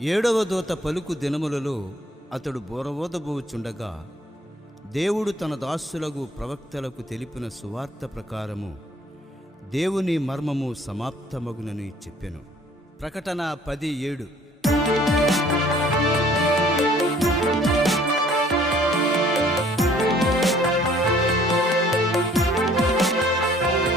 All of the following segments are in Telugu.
ఏడవ దూత పలుకు దినములలో అతడు బోరవోదబోచుండగా దేవుడు తన దాసులకు ప్రవక్తలకు తెలిపిన సువార్త ప్రకారము దేవుని మర్మము సమాప్తమగునని చెప్పెను. ప్రకటన పది ఏడు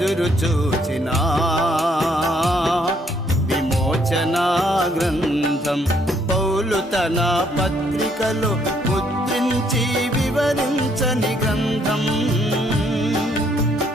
ఎదురు చూచినా. విమోచనా గ్రంథం పౌలు తన పత్రికలో ముద్రించి వివరించని గ్రంథం.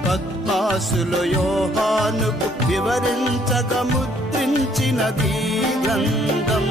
పద్మాసులో యోహానుకు వివరించక ముద్రించినది గ్రంథం.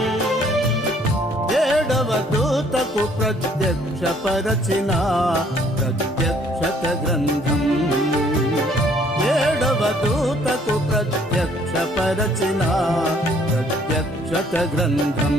ఏడవ దూతకు ప్రత్యక్షపరచిన ప్రత్యక్షత గ్రంథం. ఏడవ దూతకు ప్రత్యక్షపరచిన ప్రత్యక్షత గ్రంథం.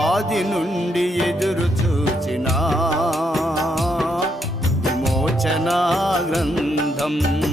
ఆది నుండి ఎదురు విమోచనా గ్రంథం.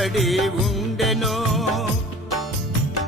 తెరువబడి ఉండెను.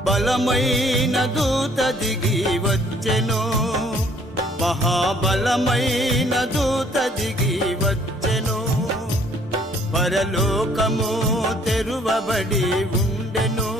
బలమైన దూత దిగి వచ్చెను. మహాబలమైన దూత దిగి వచ్చెను. పరలోకము తెరువబడి ఉండెను.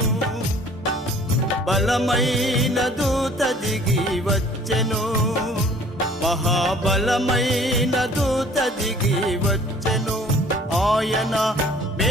బలమైన దూత దిగి వచ్చెను. మహాబలమైన దూత దిగి వచ్చెను. ఆయన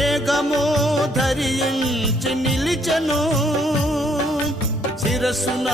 మేఘము ధరించి నిలిచను. శిరసున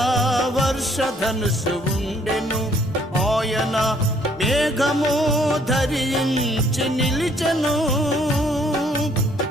వర్షధనుసు ఉండెను. ఆయన మేఘము ధరించి నిలిచను.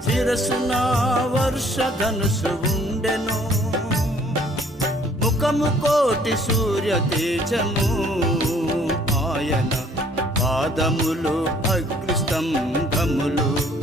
శిరసున వర్షధనుసు ఉండెను. ముఖము కోటి సూర్య తేజము. ఆయన పాదములు అగ్నిస్తంభములు.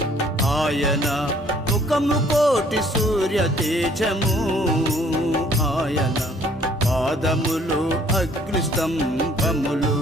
ఆయన ముఖము కోటి సూర్య తేజము. ఆయన పాదములు అగ్నిస్తంభములు.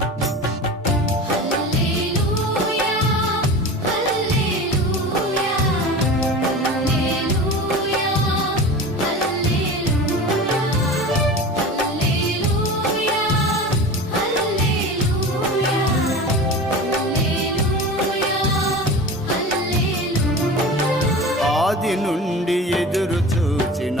హల్లెలూయా నుండి ఎదురు చూచిన.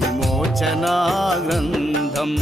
విమోచనా గ్రంథం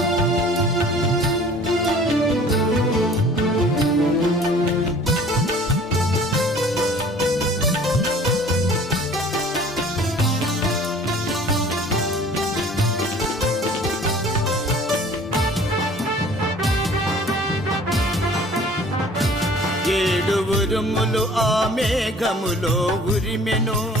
మేఘములో ఉరిమెను.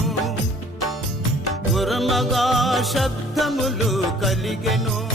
ఉరమగా శబ్దములు కలిగెను.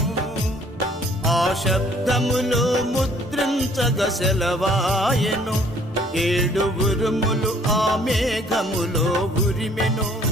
ఆ శబ్దములు ముద్రించగ సెలవాయెను. ఏడు ఉరుములు ఆ మేఘములో ఉరిమెను.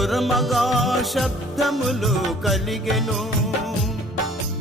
ఉరమగా శబ్దములు కలిగెను.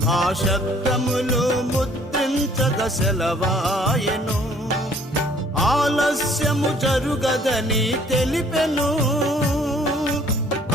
ఆ శబ్దములు ముద్రించగ సెలవాయెను. ఆలస్యము జరుగదని తెలిపెను.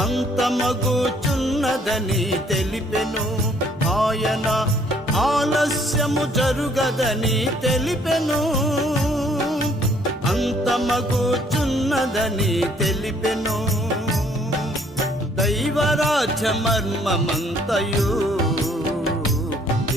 అంతమగుచున్నదని తెలిపెను. ఆయన ఆలస్యము జరుగదని తెలిపెను. అంతమగుచున్నదని తెలిపెను. దైవరాజ్యమర్మమంతయు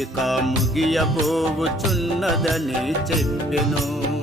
ఇక ముగియబోవుచున్నదని చెప్పెను.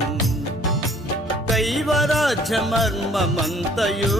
దైవరాజ్యమర్మమంతయు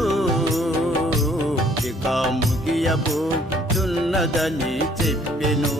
ఇక ముగియబోచున్నదని చెప్పెను.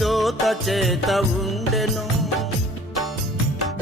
దూత చేత ఉండెను.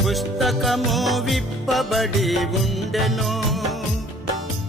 పుస్తకము విప్పబడి ఉండెను.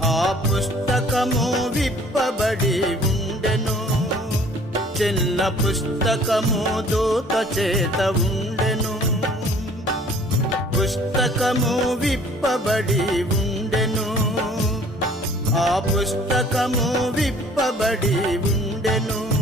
ఆ పుస్తకము విప్పబడి ఉండెను. చిన్న పుస్తకము దూత చేత ఉండెను. పుస్తకము విప్పబడి ఉండెను. ఆ పుస్తకము విప్పబడి ఉండెను.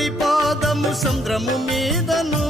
కుడి పాదము సముద్రము మీదను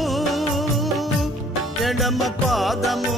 ఎడమ పాదము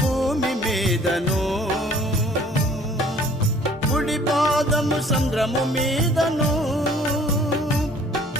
భూమి మీదను. కుడి పాదము సముద్రము మీదను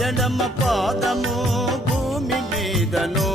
ఎడమ పాదము భూమి మీదను.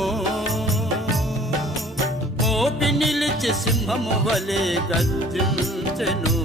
మోపి నిలిచి సింహము వలె గర్జించెను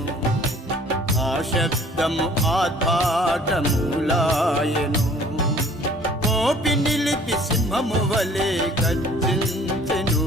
ఆ శబ్దము ఆర్భాటములాయను నోపి నిలిపి సింహము వలె గర్జించెను.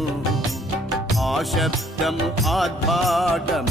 ఆ శబ్దము ఆర్భాటములాయను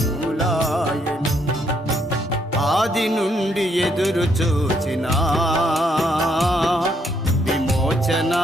ఆది నుండి ఎదురు చూచిన. విమోచనా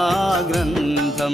గ్రంథం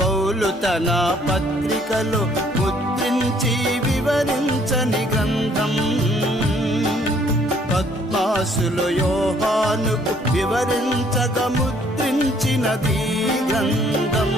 పౌలు తన పత్రికలో ముద్రించి వివరించని గ్రంథం. దాసులు యోహానుకు వివరించగా ముద్రించినది గ్రంథం.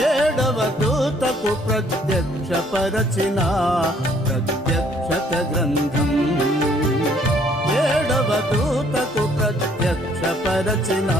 ఏడవ దూతకు ప్రత్యక్షపరచిన ప్రత్యక్షత గ్రంథం. ఏడవ దూతకు ప్రత్యక్షపరచిన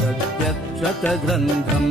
ప్రత్యక్షత గ్రంథం.